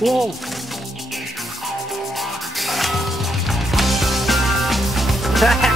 Wow.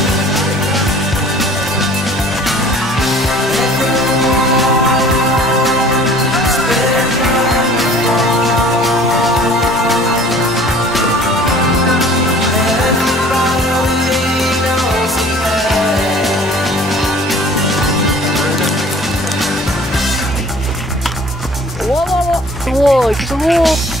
wow, wow. Wow, itu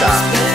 Racconta?